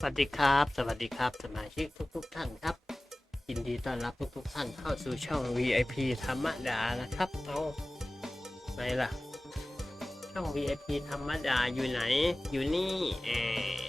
สวัสดีครับ สวัสดีครับ สมาชิกทุกๆท่านครับ ยินดีต้อนรับทุกๆท่านเข้าสู่ช่อง VIP ธรรมดานะครับเอาไหนล่ะ ช่อง VIP ธรรมดาอยู่ไหน อยู่นี่เออ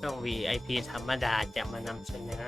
ช่อง VIP ธรรมดาจะมานำเสนอ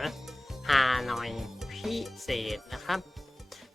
ฮานอยพิเศษนะครับ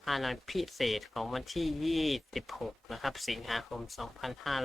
ฮานอยพิเศษของวันที่ 26 นะครับ สิงหาคม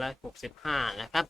2565 นะครับ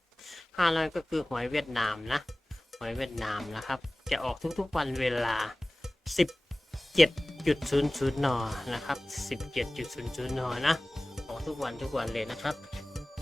ฮานอยก็คือหวยเวียดนามนะ วยเวียดนามนะครับ จะออกทุกๆวันเวลา 17.00 น นะครับ 17.00 น นะ ออกทุกวันทุกวันเลยนะครับ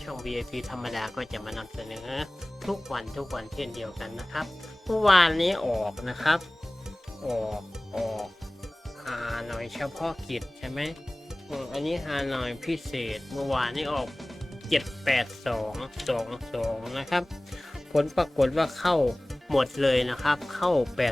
ช่อง VIP ธรรมดาก็จะมานำเสนอทุกวันทุกวันเช่นเดียวกันนะครับเมื่อวานนี้ออกนะครับ ออกออกฮานอยเฉพาะกิจใช่ไหมอันนี้ฮานอยพิเศษเมื่อวานนี้ออก 78222 นะครับ ผลปรากฏว่าเข้า หมดเลยนะครับ เข้า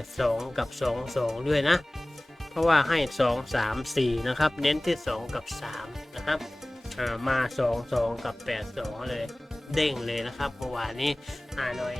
82 กับ 22 ด้วยนะ เพราะว่าให้ 2 3 4 นะครับ เน้นที่ 2 กับ 3 นะครับมา 2 2 กับ 82 เลย เด้งเลยนะครับเมื่อวานนี้ฮานอย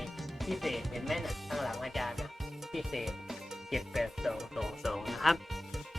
พิเศษเห็นไหมนะข้างหลังอาจารย์นะพิเศษ 78222 นะครับ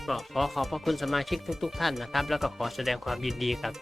ก็ขอขอบพระคุณสมาชิกทุกๆท่านนะครับ แล้วก็ขอแสดงความยินดีกับ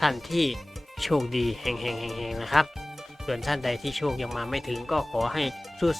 ท่านที่โชคดีแห่งๆๆนะครับ ส่วนท่านใดที่โชคยังมาไม่ถึงก็ขอให้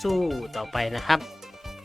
สู้ๆต่อไปนะครับ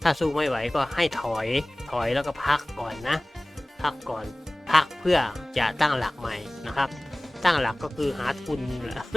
ถ้าสู้ไม่ไหวก็ให้ถอยถอยแล้วก็พักก่อนนะ พักก่อนพักเพื่อจะตั้งหลักใหม่นะครับ ตั้งหลักก็คือหาทุนแหละ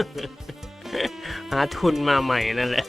หาทุนมาใหม่นั่นแหละ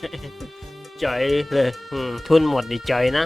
จอยเลยทุนหมดดิจอยนะ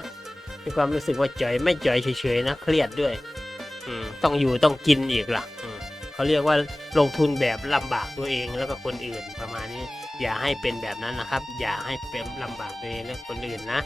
มีความรู้สึกว่าจอยไม่จอยเฉยๆนะ เครียดด้วยต้องอยู่ต้องกินอีกล่ะ เขาเรียกว่าลงทุนแบบลำบากตัวเองแล้วก็คนอื่นประมาณนี้ อย่าให้เป็นแบบนั้นนะครับ อย่าให้เป็นลำบากตัวเองและคนอื่นนะ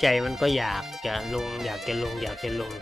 ใจมันก็อยากจะลง อยากจะลง อยากจะลง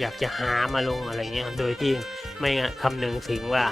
อยากจะหามาลงอะไรเงี้ยโดยที่ไม่คำนึงถึงว่า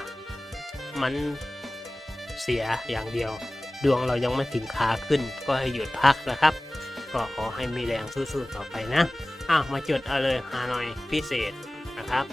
มันเสียอย่างเดียว ดวงเรายังไม่ถึงขาขึ้น ก็ให้หยุดพักนะครับ ก็ขอให้มีแรงสู้ๆต่อไปนะอ้าวมาจดเอาเลยฮานอยพิเศษนะครับ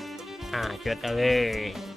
อ่าจดเอาเลย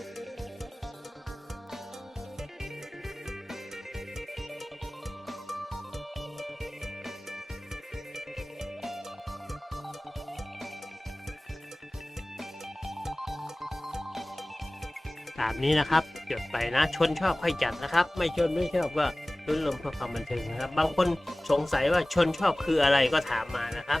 ตามนี้นะครับจดไปนะชนชอบค่อยจัดนะครับ ไม่ชนไม่ชอบก็ลุ้นลมเพื่อความบันเทิงนะครับ บางคนสงสัยว่าชนชอบคืออะไรก็ถามมานะครับ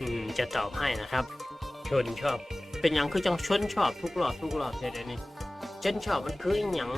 อืมจะตอบให้นะครับ ชนชอบ เป็นอย่างคือจังชนชอบทุกรอบทุกรอบเดี๋ยวนี้ชนชอบมันคืออย่าง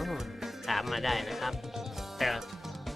ถามมาได้นะครับ แต่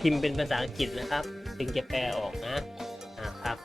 พิมพ์เป็นภาษาอังกฤษนะครับ ถึงจะแปลออกนะนะครับ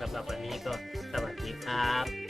สำหรับวันนี้ก็สวัสดีครับ